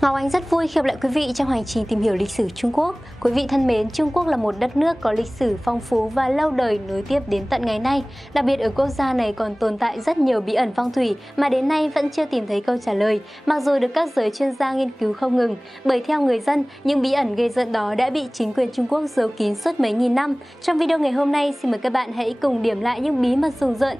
Ngọc Anh rất vui khi gặp lại quý vị trong hành trình tìm hiểu lịch sử Trung Quốc. Quý vị thân mến, Trung Quốc là một đất nước có lịch sử phong phú và lâu đời nối tiếp đến tận ngày nay. Đặc biệt ở quốc gia này còn tồn tại rất nhiều bí ẩn phong thủy mà đến nay vẫn chưa tìm thấy câu trả lời, mặc dù được các giới chuyên gia nghiên cứu không ngừng. Bởi theo người dân, những bí ẩn gây giận đó đã bị chính quyền Trung Quốc giấu kín suốt mấy nghìn năm. Trong video ngày hôm nay, xin mời các bạn hãy cùng điểm lại những bí mật rùng rợn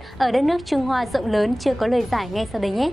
ở đất nước Trung Hoa rộng lớn chưa có lời giải ngay sau đây nhé.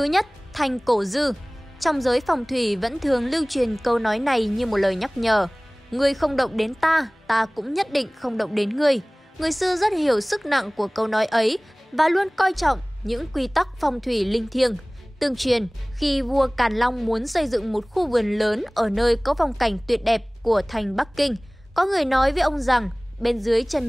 Thứ nhất, thành cổ dư. Trong giới phòng thủy vẫn thường lưu truyền câu nói này như một lời nhắc nhở. Người không động đến ta, ta cũng nhất định không động đến người. Người xưa rất hiểu sức nặng của câu nói ấy và luôn coi trọng những quy tắc phong thủy linh thiêng. Tương truyền, khi vua Càn Long muốn xây dựng một khu vườn lớn ở nơi có phong cảnh tuyệt đẹp của thành Bắc Kinh, có người nói với ông rằng bên dưới chân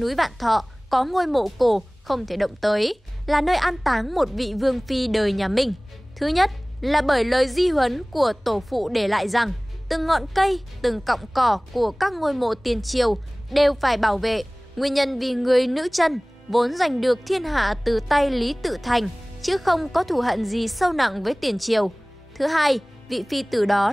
núi Vạn Thọ có ngôi mộ cổ không thể động tới, là nơi an táng một vị vương phi đời nhà Minh. Thứ nhất là bởi lời di huấn của tổ phụ để lại rằng từng ngọn cây, từng cọng cỏ của các ngôi mộ tiền triều đều phải bảo vệ. Nguyên nhân vì người nữ chân vốn giành được thiên hạ từ tay Lý Tự Thành chứ không có thù hận gì sâu nặng với tiền triều. Thứ hai, vị phi tử đó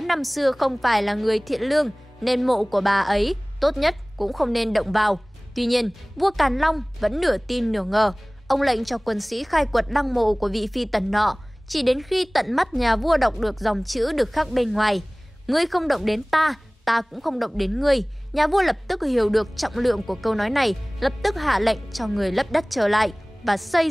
năm xưa không phải là người thiện lương nên mộ của bà ấy tốt nhất cũng không nên động vào. Tuy nhiên, vua Càn Long vẫn nửa tin nửa ngờ. Ông lệnh cho quân sĩ khai quật lăng mộ của vị phi tần nọ chỉ đến khi tận mắt nhà vua đọc được dòng chữ được khắc bên ngoài. Ngươi không động đến ta, ta cũng không động đến ngươi. Nhà vua lập tức hiểu được trọng lượng của câu nói này, lập tức hạ lệnh cho người lấp đất trở lại và xây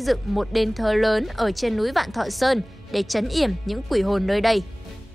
dựng một đền thờ lớn ở trên núi Vạn Thọ Sơn để chấn yểm những quỷ hồn nơi đây.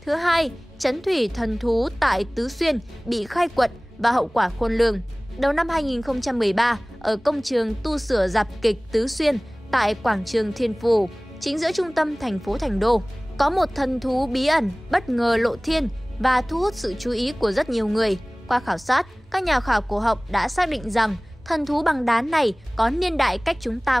Thứ hai, chấn thủy thần thú tại Tứ Xuyên bị khai quật và hậu quả khôn lường. Đầu năm 2013, ở công trường tu sửa dạp kịch Tứ Xuyên tại quảng trường Thiên Phù, chính giữa trung tâm thành phố Thành Đô. Có một thần thú bí ẩn bất ngờ lộ thiên và thu hút sự chú ý của rất nhiều người. Qua khảo sát, các nhà khảo cổ học đã xác định rằng thần thú bằng đá này có niên đại cách chúng ta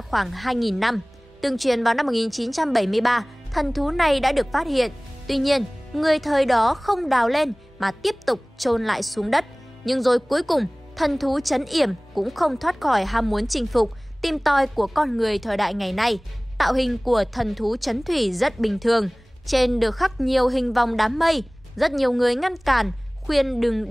khoảng 2.000 năm. Tương truyền vào năm 1973, thần thú này đã được phát hiện. Tuy nhiên, người thời đó không đào lên mà tiếp tục chôn lại xuống đất. Nhưng rồi cuối cùng, thần thú chấn yểm cũng không thoát khỏi ham muốn chinh phục, tìm tòi của con người thời đại ngày nay Tạo hình của thần thú chấn thủy rất bình thường, trên được khắc nhiều hình vòng đám mây, rất nhiều người ngăn cản, khuyên đừng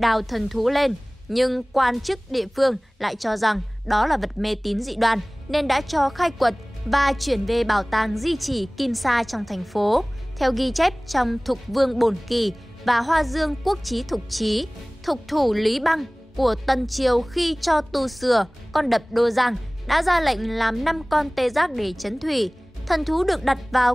đào thần thú lên, nhưng quan chức địa phương lại cho rằng đó là vật mê tín dị đoan nên đã cho khai quật và chuyển về bảo tàng di chỉ Kim Sa trong thành phố. Theo ghi chép trong Thục Vương Bồn Kỳ và Hoa Dương Quốc Chí Thục Chí, Thục thủ Lý Băng của Tân Triều khi cho tu sửa con đập Đô Giang đã ra lệnh làm 5 con tê giác để chấn thủy. Thần thú được đặt vào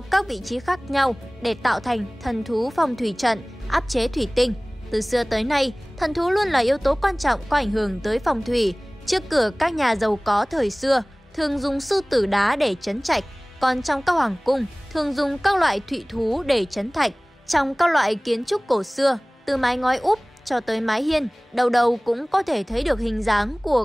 các vị trí khác nhau để tạo thành thần thú phòng thủy trận, áp chế thủy tinh. Từ xưa tới nay, thần thú luôn là yếu tố quan trọng có ảnh hưởng tới phòng thủy. Trước cửa các nhà giàu có thời xưa thường dùng sư tử đá để chấn trạch, còn trong các hoàng cung thường dùng các loại thủy thú để chấn thạch. Trong các loại kiến trúc cổ xưa, từ mái ngói úp cho tới mái hiên, đầu đầu cũng có thể thấy được hình dáng của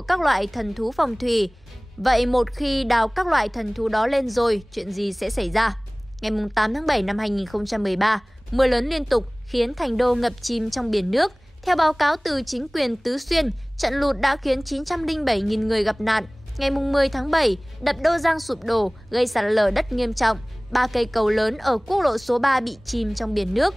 các loại thần thú phòng thủy. Vậy một khi đào các loại thần thú đó lên rồi, chuyện gì sẽ xảy ra? Ngày 8 tháng 7 năm 2013, mưa lớn liên tục khiến thành đô ngập chìm trong biển nước. Theo báo cáo từ chính quyền Tứ Xuyên, trận lụt đã khiến 907.000 người gặp nạn. Ngày 10 tháng 7, đập Đô Giang sụp đổ, gây sạt lở đất nghiêm trọng. Ba cây cầu lớn ở quốc lộ số 3 bị chìm trong biển nước.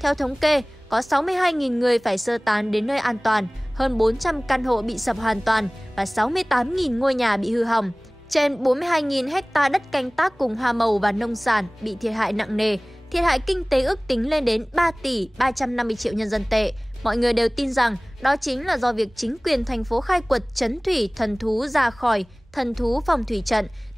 Theo thống kê, có 62.000 người phải sơ tán đến nơi an toàn, hơn 400 căn hộ bị sập hoàn toàn và 68.000 ngôi nhà bị hư hỏng. Trên 42.000 hecta đất canh tác cùng hoa màu và nông sản bị thiệt hại nặng nề. Thiệt hại kinh tế ước tính lên đến 3 tỷ 350 triệu nhân dân tệ. Mọi người đều tin rằng đó chính là do việc chính quyền thành phố khai quật chấn thủy thần thú ra khỏi thần thú phòng thủy trận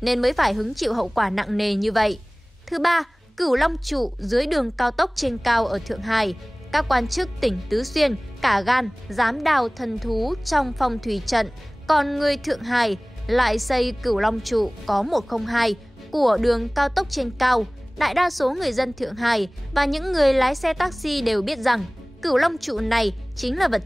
nên mới phải hứng chịu hậu quả nặng nề như vậy. Thứ ba, Cửu Long trụ dưới đường cao tốc trên cao ở Thượng Hải các quan chức tỉnh Tứ Xuyên cả gan dám đào thần thú trong phong thủy trận, còn người Thượng Hải lại xây Cửu Long trụ có 102 của đường cao tốc trên cao. Đại đa số người dân Thượng Hải và những người lái xe taxi đều biết rằng Cửu Long trụ này chính là vật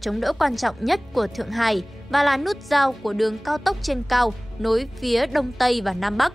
chống đỡ quan trọng nhất của Thượng Hải và là nút giao của đường cao tốc trên cao nối phía Đông Tây và Nam Bắc.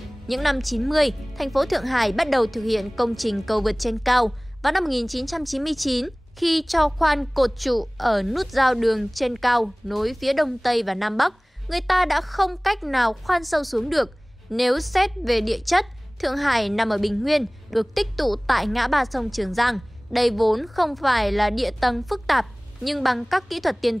Những năm 90, thành phố Thượng Hải bắt đầu thực hiện công trình cầu vượt trên cao. Vào năm 1999, khi cho khoan cột trụ ở nút giao đường trên cao nối phía Đông Tây và Nam Bắc, người ta đã không cách nào khoan sâu xuống được. Nếu xét về địa chất, Thượng Hải nằm ở Bình Nguyên, được tích tụ tại ngã ba sông Trường Giang. Đây vốn không phải là địa tầng phức tạp, nhưng bằng các kỹ thuật tiên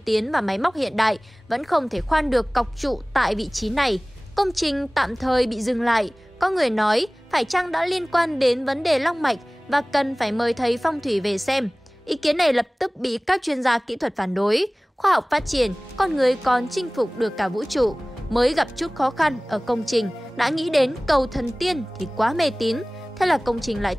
tiến và máy móc hiện đại vẫn không thể khoan được cọc trụ tại vị trí này. Công trình tạm thời bị dừng lại. Có người nói phải chăng đã liên quan đến vấn đề long mạch và cần phải mời thầy phong thủy về xem. Ý kiến này lập tức bị các chuyên gia kỹ thuật phản đối. Khoa học phát triển, con người còn chinh phục được cả vũ trụ. Mới gặp chút khó khăn ở công trình, đã nghĩ đến cầu thần tiên thì quá mê tín. Thế là công trình lại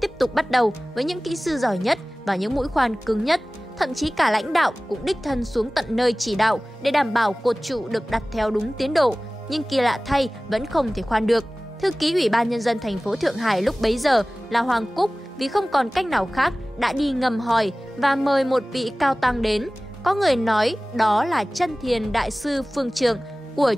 tiếp tục bắt đầu với những kỹ sư giỏi nhất và những mũi khoan cứng nhất. Thậm chí cả lãnh đạo cũng đích thân xuống tận nơi chỉ đạo để đảm bảo cột trụ được đặt theo đúng tiến độ. Nhưng kỳ lạ thay vẫn không thể khoan được. Thư ký Ủy ban Nhân dân thành phố Thượng Hải lúc bấy giờ là Hoàng Cúc vì không còn cách nào khác đã đi ngầm hỏi và mời một vị cao tăng đến. Có người nói đó là chân thiền đại sư Phương Trượng của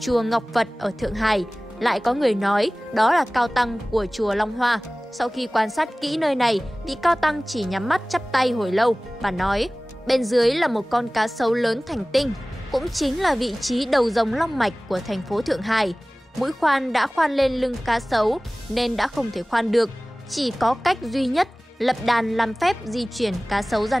chùa Ngọc Phật ở Thượng Hải. Lại có người nói đó là cao tăng của chùa Long Hoa. Sau khi quan sát kỹ nơi này, vị cao tăng chỉ nhắm mắt chắp tay hồi lâu và nói bên dưới là một con cá sấu lớn thành tinh, cũng chính là vị trí đầu dòng long mạch của thành phố Thượng Hải. Mũi khoan đã khoan lên lưng cá sấu nên đã không thể khoan được, chỉ có cách duy nhất lập đàn làm phép di chuyển cá sấu ra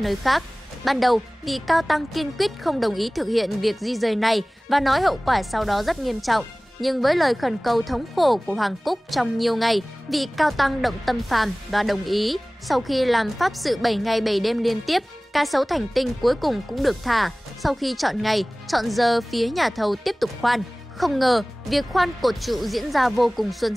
nơi khác. Ban đầu, vị cao tăng kiên quyết không đồng ý thực hiện việc di rời này và nói hậu quả sau đó rất nghiêm trọng. Nhưng với lời khẩn cầu thống khổ của Hoàng Cúc trong nhiều ngày, vị cao tăng động tâm phàm và đồng ý. Sau khi làm pháp sự 7 ngày 7 đêm liên tiếp, cá sấu thành tinh cuối cùng cũng được thả. Sau khi chọn ngày, chọn giờ phía nhà thầu tiếp tục khoan. Không ngờ, việc khoan cột trụ diễn ra vô cùng suôn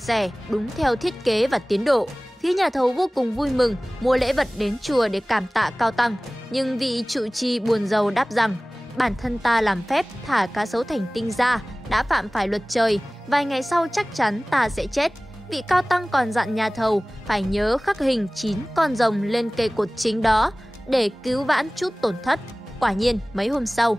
sẻ, đúng theo thiết kế và tiến độ khiến nhà thầu vô cùng vui mừng, mua lễ vật đến chùa để cảm tạ cao tăng. Nhưng vị trụ trì buồn giàu đáp rằng, bản thân ta làm phép thả cá sấu thành tinh ra, đã phạm phải luật trời, vài ngày sau chắc chắn ta sẽ chết. Vị cao tăng còn dặn nhà thầu phải nhớ khắc hình 9 con rồng lên cây cột chính đó để cứu vãn chút tổn thất. Quả nhiên, mấy hôm sau,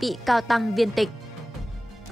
vị cao tăng viên tịch.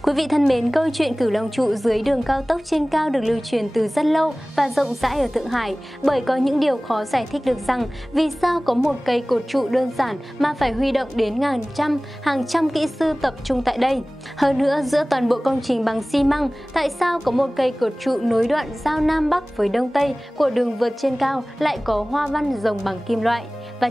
Quý vị thân mến, câu chuyện cửu long trụ dưới đường cao tốc trên cao được lưu truyền từ rất lâu và rộng rãi ở Thượng Hải bởi có những điều khó giải thích được rằng vì sao có một cây cột trụ đơn giản mà phải huy động đến ngàn trăm, hàng trăm kỹ sư tập trung tại đây. Hơn nữa, giữa toàn bộ công trình bằng xi măng, tại sao có một cây cột trụ nối đoạn giao Nam Bắc với Đông Tây của đường vượt trên cao lại có hoa văn rồng bằng kim loại? Và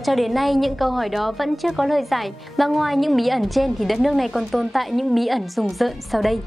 cho đến nay, những câu hỏi đó vẫn chưa có lời giải. Và ngoài những bí ẩn trên thì đất nước này còn tồn tại những bí ẩn rùng rợn sau đây.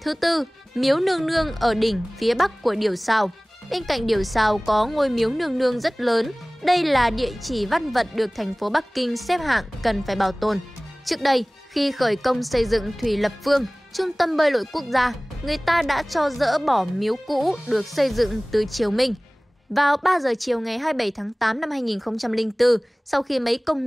Thứ tư, miếu nương nương ở đỉnh phía bắc của điều Sào. Bên cạnh điều Sào có ngôi miếu nương nương rất lớn. Đây là địa chỉ văn vật được thành phố Bắc Kinh xếp hạng cần phải bảo tồn. Trước đây, khi khởi công xây dựng Thủy Lập Vương, trung tâm bơi lội quốc gia, người ta đã cho dỡ bỏ miếu cũ được xây dựng từ triều Minh – vào 3 giờ chiều ngày 27 tháng 8 năm 2004, sau khi mấy công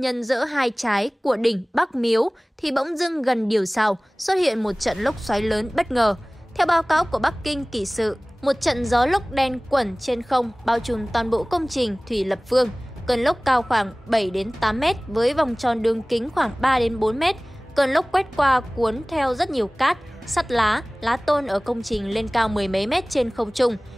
nhân dỡ hai trái của đỉnh Bắc Miếu, thì bỗng dưng gần điều sau xuất hiện một trận lốc xoáy lớn bất ngờ. Theo báo cáo của Bắc Kinh kỷ sự, một trận gió lốc đen quẩn trên không bao trùm toàn bộ công trình Thủy Lập Phương. Cơn lốc cao khoảng 7 đến 8 mét với vòng tròn đường kính khoảng 3 đến 4 mét. Cơn lốc quét qua cuốn theo rất nhiều cát, sắt lá, lá tôn ở công trình lên cao mười mấy mét trên không trung.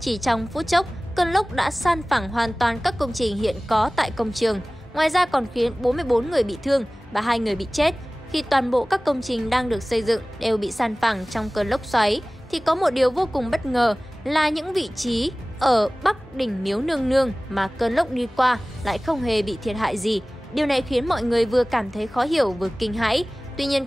Chỉ trong phút chốc, cơn lốc đã san phẳng hoàn toàn các công trình hiện có tại công trường. Ngoài ra còn khiến 44 người bị thương và hai người bị chết. Khi toàn bộ các công trình đang được xây dựng đều bị san phẳng trong cơn lốc xoáy, thì có một điều vô cùng bất ngờ là những vị trí ở bắc đỉnh miếu nương nương mà cơn lốc đi qua lại không hề bị thiệt hại gì. Điều này khiến mọi người vừa cảm thấy khó hiểu vừa kinh hãi. Tuy nhiên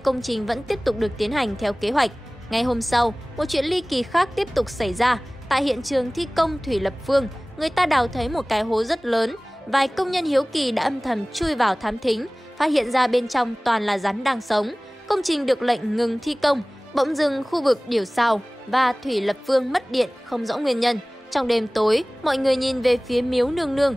công trình vẫn tiếp tục được tiến hành theo kế hoạch. Ngày hôm sau, một chuyện ly kỳ khác tiếp tục xảy ra Tại hiện trường thi công Thủy Lập Phương, người ta đào thấy một cái hố rất lớn. Vài công nhân hiếu kỳ đã âm thầm chui vào thám thính, phát hiện ra bên trong toàn là rắn đang sống. Công trình được lệnh ngừng thi công, bỗng dừng khu vực điều sao và Thủy Lập Phương mất điện không rõ nguyên nhân. Trong đêm tối, mọi người nhìn về phía miếu nương nương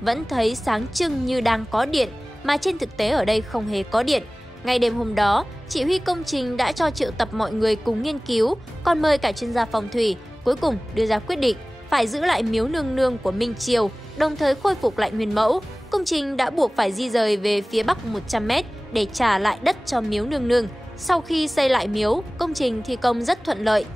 vẫn thấy sáng trưng như đang có điện, mà trên thực tế ở đây không hề có điện. Ngay đêm hôm đó, chỉ huy công trình đã cho triệu tập mọi người cùng nghiên cứu, còn mời cả chuyên gia phòng thủy cuối cùng đưa ra quyết định phải giữ lại miếu nương nương của Minh Triều, đồng thời khôi phục lại nguyên mẫu. Công trình đã buộc phải di rời về phía bắc 100m để trả lại đất cho miếu nương nương. Sau khi xây lại miếu, công trình thi công rất thuận lợi,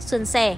suôn sẻ.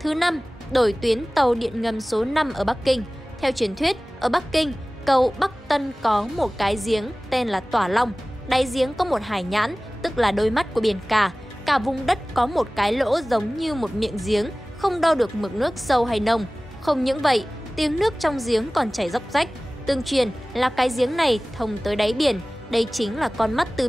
Thứ năm, đổi tuyến tàu điện ngầm số 5 ở Bắc Kinh. Theo truyền thuyết, ở Bắc Kinh, cầu Bắc Tân có một cái giếng tên là Tỏa Long. Đáy giếng có một hải nhãn, tức là đôi mắt của biển cả. cả vùng đất có một cái lỗ giống như một miệng giếng, không đo được mực nước sâu hay nông. Không những vậy, tiếng nước trong giếng còn chảy róc rách. Tương truyền là cái giếng này thông tới đáy biển, đây chính là con mắt từ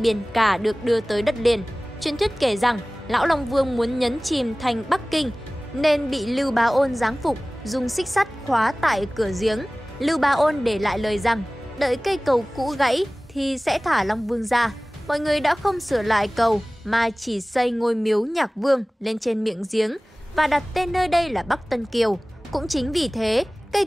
biển cả được đưa tới đất liền. Truyền thuyết kể rằng Lão Long Vương muốn nhấn chìm thành Bắc Kinh nên bị Lưu Bá Ôn giáng phục dùng xích sắt khóa tại cửa giếng. Lưu Bá Ôn để lại lời rằng đợi cây cầu cũ gãy thì sẽ thả Long Vương ra. Mọi người đã không sửa lại cầu mà chỉ xây ngôi miếu nhạc vương lên trên miệng giếng và đặt tên nơi đây là Bắc Tân Kiều. Cũng chính vì thế, cây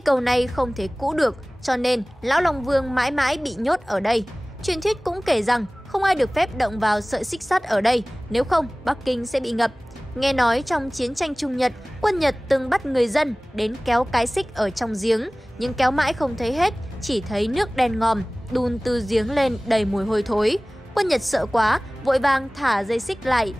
cầu này không thể cũ được, cho nên Lão Long Vương mãi mãi bị nhốt ở đây. Truyền thuyết cũng kể rằng không ai được phép động vào sợi xích sắt ở đây, nếu không Bắc Kinh sẽ bị ngập. Nghe nói trong chiến tranh Trung Nhật, quân Nhật từng bắt người dân đến kéo cái xích ở trong giếng, nhưng kéo mãi không thấy hết, chỉ thấy nước đen ngòm, đun từ giếng lên đầy mùi hôi thối. Quân Nhật sợ quá, vội vàng thả dây xích lại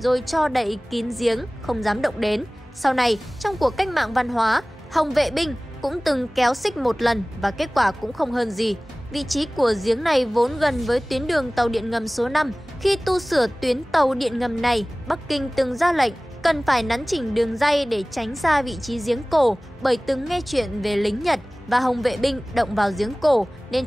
rồi cho đậy kín giếng, không dám động đến. Sau này, trong cuộc cách mạng văn hóa, Hồng vệ binh cũng từng kéo xích một lần và kết quả cũng không hơn gì. Vị trí của giếng này vốn gần với tuyến đường tàu điện ngầm số 5. Khi tu sửa tuyến tàu điện ngầm này, Bắc Kinh từng ra lệnh cần phải nắn chỉnh đường dây để tránh xa vị trí giếng cổ bởi từng nghe chuyện về lính Nhật và Hồng vệ binh động vào giếng cổ nên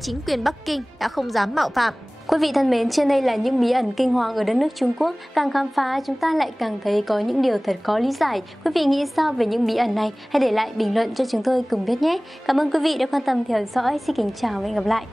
chính quyền Bắc Kinh đã không dám mạo phạm. Quý vị thân mến, trên đây là những bí ẩn kinh hoàng ở đất nước Trung Quốc. Càng khám phá, chúng ta lại càng thấy có những điều thật khó lý giải. Quý vị nghĩ sao về những bí ẩn này? Hãy để lại bình luận cho chúng tôi cùng biết nhé. Cảm ơn quý vị đã quan tâm theo dõi. Xin kính chào và hẹn gặp lại.